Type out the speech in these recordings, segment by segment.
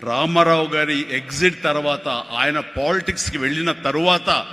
రామారావు గారి ఎగ్జిట్ తర్వాత ఆయన పాలిటిక్స్కి వెళ్ళిన తరువాత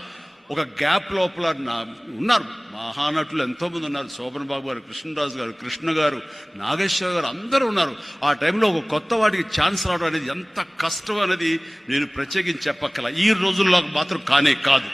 ఒక గ్యాప్ లోపల నా ఉన్నారు. మహానటులు ఎంతోమంది ఉన్నారు. శోభన్ బాబు గారు కృష్ణరాజు గారు కృష్ణ గారు నాగేశ్వర గారు అందరూ ఉన్నారు. ఆ టైంలో ఒక కొత్త వాడికి ఛాన్స్ రావడం అనేది ఎంత కష్టం అనేది నేను ప్రత్యేకించి చెప్పక్కల. ఈ రోజుల్లో మాత్రం కానే కాదు.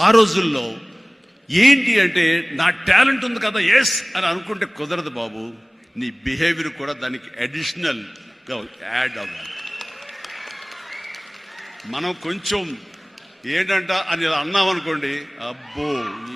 ఆ రోజుల్లో ఏంటి అంటే నా టాలెంట్ ఉంది కదా ఎస్ అని అనుకుంటే కుదరదు బాబు. నీ బిహేవియర్ కూడా దానికి అడిషనల్ యాడ్ అవ్వాలి మనం కొంచెం ఏంటంట అని అన్నాం అనుకోండి అబ్బో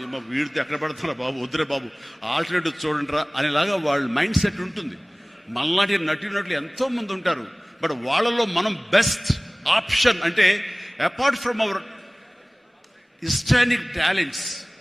ఏమో వీడితో ఎక్కడ పడుతున్నా బాబు? వద్దురే బాబు ఆల్టర్నేటివ్ చూడండిరా అనేలాగా వాళ్ళ మైండ్ సెట్ ఉంటుంది. మనలాంటి నటినట్లు ఎంతో మంది ఉంటారు. బట్ వాళ్ళలో మనం బెస్ట్ ఆప్షన్ అంటే apart from our histrionic talents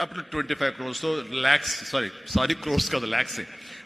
అప్పుడు twenty five crores lakhs sorry sorry crores కాదు ల్యాక్సే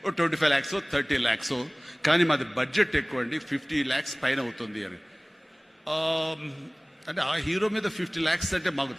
twenty five lakhs thirty lakhs కానీ మాది బడ్జెట్ ఎక్కువ అండి ఫిఫ్టీ ల్యాక్స్ పైన అవుతుంది అని. Um, అంటే ఆ హీరో మీద ఫిఫ్టీ ల్యాక్స్ అంటే మాకు